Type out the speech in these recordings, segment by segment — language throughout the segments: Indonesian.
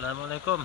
Assalamualaikum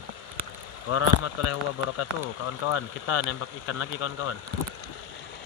warahmatullahi wabarakatuh. Kawan-kawan kita nembak ikan lagi kawan-kawan.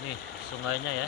Nih sungainya ya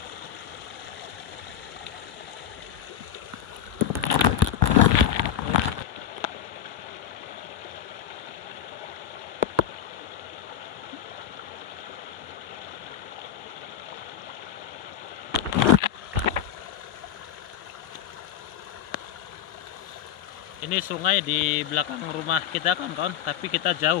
ini sungai di belakang rumah kita kawan-kawan tapi kita jauh.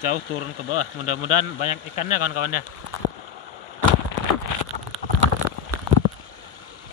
Jauh turun ke bawah. Mudah-mudahan banyak ikannya kawan-kawan ya.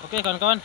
Oke kawan-kawan.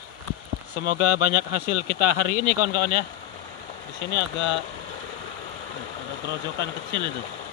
Semoga banyak hasil kita hari ini kawan-kawan ya. Di sini agak ada gerojokan kecil itu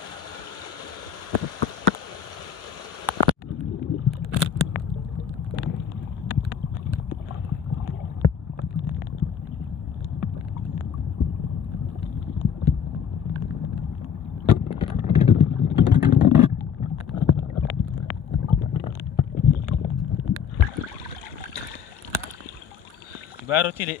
baru cilik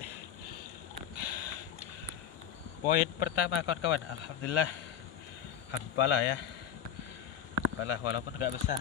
poin pertama kawan-kawan Alhamdulillah pala ya pala walaupun nggak besar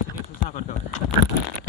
sini susah kawan-kawan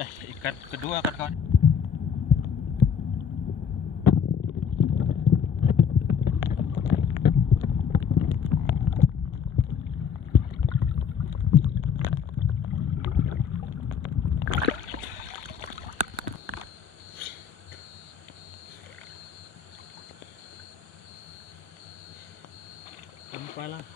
eh ikan kedua kan kawan.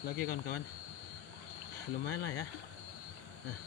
Lagi kawan-kawan. Lumayan lah ya. Oh,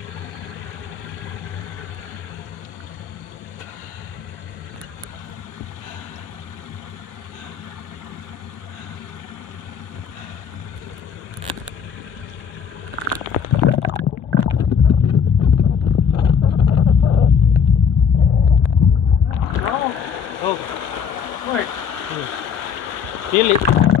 cilik.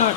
Pasir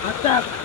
kawan.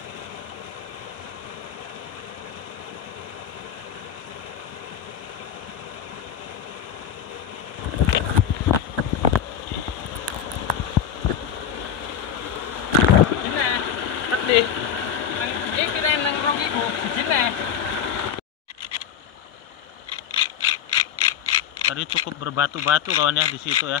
Tadi cukup berbatu-batu kawan ya di situ ya.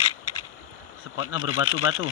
Spotnya berbatu-batu.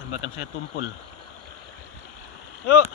Tembakan saya tumpul. Yuk.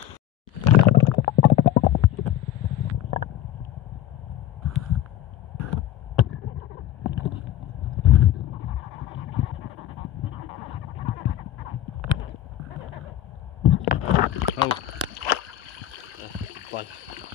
Oh. Eh,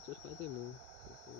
terus patimu gitu.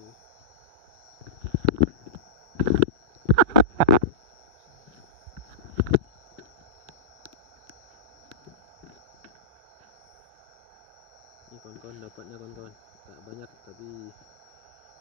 ini kawan-kawan dapatnya kawan-kawan tak banyak tapi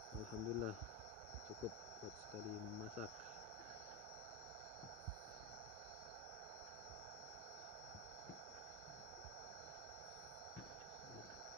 Alhamdulillah cukup buat sekali masak.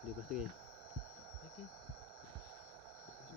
dia pasti kayaknya.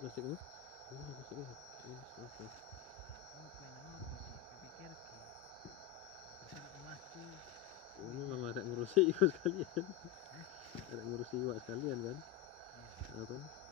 plastik kamu? Mana plastik kamu? Ini main apa ni? Kepikir ke? Masih. Oh, ini memang ada ngurusi ikut sekalian. Ada ngurusi iwak sekalian kan? Apa ni?